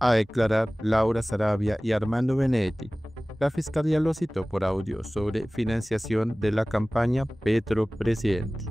a declarar Laura Sarabia y Armando Benedetti. La fiscalía lo citó por audio sobre financiación de la campaña Petro Presidente.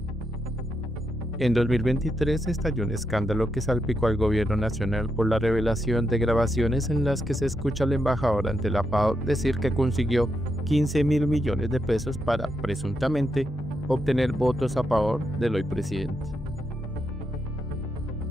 En 2023 estalló un escándalo que salpicó al gobierno nacional por la revelación de grabaciones en las que se escucha al embajador ante la FAO decir que consiguió 15 mil millones de pesos para, presuntamente, obtener votos a favor del hoy presidente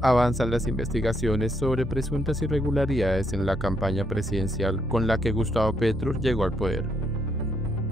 avanzan las investigaciones sobre presuntas irregularidades en la campaña presidencial con la que Gustavo Petro llegó al poder.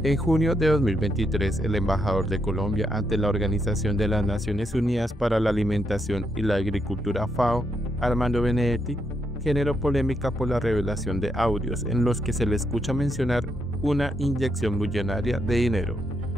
En junio de 2023, el embajador de Colombia ante la Organización de las Naciones Unidas para la Alimentación y la Agricultura FAO, Armando Benedetti, generó polémica por la revelación de audios en los que se le escucha mencionar una inyección millonaria de dinero,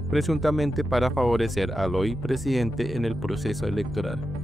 presuntamente para favorecer al hoy presidente en el proceso electoral.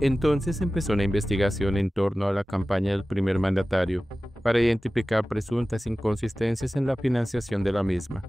Entonces empezó una investigación en torno a la campaña del primer mandatario para identificar presuntas inconsistencias en la financiación de la misma.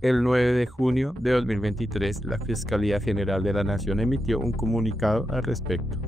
El 9 de junio de 2023, la Fiscalía General de la Nación emitió un comunicado al respecto.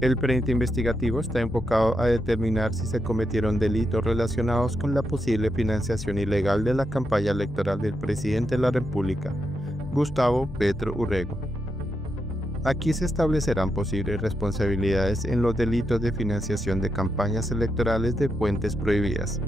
El frente investigativo está enfocado a determinar si se cometieron delitos relacionados con la posible financiación ilegal de la campaña electoral del presidente de la República, Gustavo Petro Urrego. Aquí se establecerán posibles responsabilidades en los delitos de financiación de campañas electorales de fuentes prohibidas,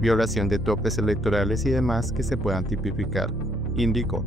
violación de topes electorales y demás que se puedan tipificar, indicó.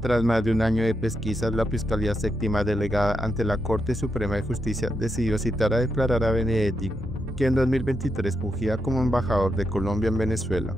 Tras más de un año de pesquisas, la Fiscalía Séptima Delegada ante la Corte Suprema de Justicia decidió citar a declarar a Benedetti, que en 2023 fugía como embajador de Colombia en Venezuela,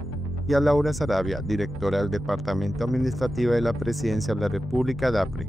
y a Laura Sarabia, directora del Departamento Administrativo de la Presidencia de la República DAPRE,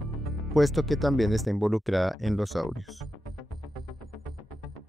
puesto que también está involucrada en los audios.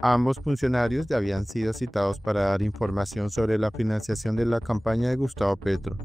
Ambos funcionarios ya habían sido citados para dar información sobre la financiación de la campaña de Gustavo Petro.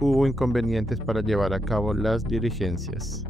Hubo inconvenientes para llevar a cabo las dirigencias.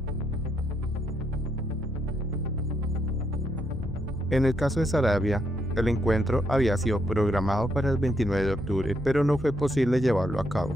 En el caso de Sarabia, el encuentro había sido programado para el 29 de octubre, pero no fue posible llevarlo a cabo.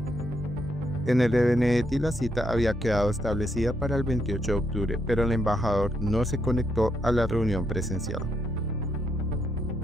En el de Benedetti la cita había quedado establecida para el 28 de octubre, pero el embajador no se conectó a la reunión presencial.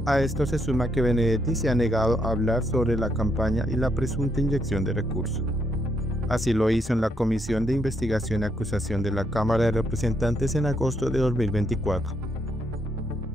A esto se suma que Benedetti se ha negado a hablar sobre la campaña y la presunta inyección de recursos. Así lo hizo en la Comisión de Investigación y Acusación de la Cámara de Representantes en agosto de 2024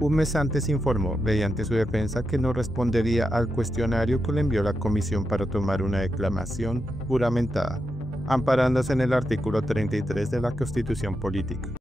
un mes antes informó, mediante su defensa, que no respondería al cuestionario que le envió la comisión para tomar una declamación juramentada, amparándose en el artículo 33 de la Constitución Política.